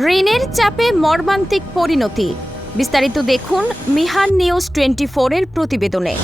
ঋণের চাপে মর্মান্তিক পরিণতি। বিস্তারিত দেখুন মিহান নিউজ টোয়েন্টি ফোরের প্রতিবেদনে।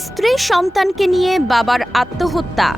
স্ত্রী সন্তানকে নিয়ে বাবার আত্মহত্যা।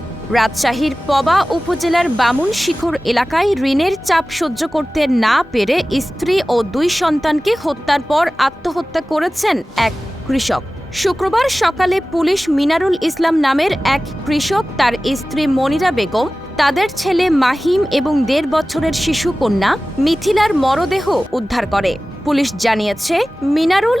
রাজশাহীর পবা উপজেলার বামুন শিখর এলাকায় ঋণের চাপ সহ্য করতে না পেরে স্ত্রী ও দুই সন্তানকে হত্যার পর আত্মহত্যা করেছেন এক কৃষক। শুক্রবার সকালে পুলিশ মিনারুল ইসলাম নামের এক কৃষক তার স্ত্রী মনিরা বেগম তাদের ছেলে মাহিম এবং দেড় বছরের শিশু কন্যা মিথিলার মরদেহ উদ্ধার করে। পুলিশ জানিয়েছে, মিনারুল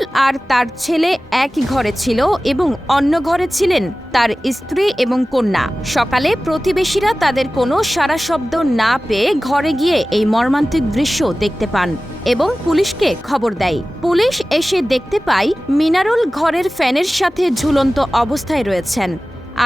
আর তার ছেলে একই ঘরে ছিল এবং অন্য ঘরে ছিলেন তার স্ত্রী এবং কন্যা। সকালে প্রতিবেশীরা তাদের কোনো সারা শব্দ না পেয়ে ঘরে গিয়ে এই মর্মান্তিক দৃশ্য দেখতে পান এবং পুলিশকে খবর দেয়। পুলিশ এসে দেখতে পায়, মিনারুল ঘরের ফ্যানের সাথে ঝুলন্ত অবস্থায় রয়েছেন,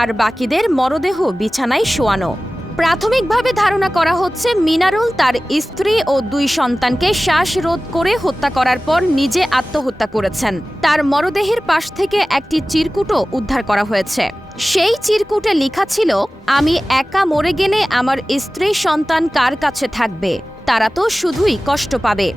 আর বাকিদের মরদেহ বিছানায় শোয়ানো। প্রাথমিকভাবে ধারণা করা হচ্ছে মিনারুল তার স্ত্রী ও দুই সন্তানকে শ্বাসরোধ করে হত্যা করার পর নিজে আত্মহত্যা করেছেন। তার মরদেহের পাশ থেকে একটি চিরকুটও উদ্ধার করা হয়েছে। সেই চিরকুটে লেখা ছিল, আমি একা মরে গেলে আমার স্ত্রী সন্তান কার কাছে থাকবে? তারা তো শুধুই কষ্ট পাবে।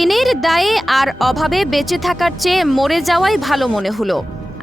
ঋণের দায়ে আর অভাবে বেঁচে থাকার চেয়ে মরে যাওয়াই ভালো মনে হলো।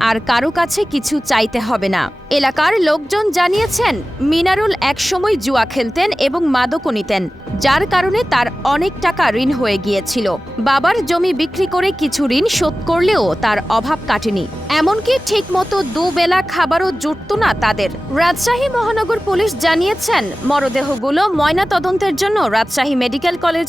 আর কারও কাছে কিছু চাইতে হবে না। এলাকার লোকজন জানিয়েছেন, মিনারুল একসময় জুয়া খেলতেন এবং মাদকও নিতেন, যার কারণে তার অনেক টাকা ঋণ হয়ে গিয়েছিল। বাবার জমি বিক্রি করে কিছু ঋণ শোধ করলেও তার অভাব কাটেনি। এমনকি ঠিকমতো দুবেলা খাবারও জুটত না তাদের। রাজশাহী মহানগর পুলিশ জানিয়েছেন, মরদেহগুলো ময়না তদন্তের জন্য রাজশাহী মেডিকেল কলেজ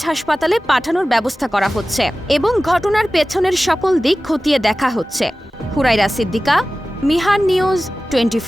হাসপাতালে পাঠানোর ব্যবস্থা করা হচ্ছে এবং ঘটনার পেছনের সকল দিক খতিয়ে দেখা হচ্ছে। Huraira Siddiqa Mihan news twenty